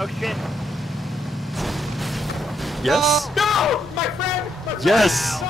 Oh shit. Yes. No! My friend! My friend! Yes.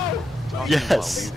No! Yes.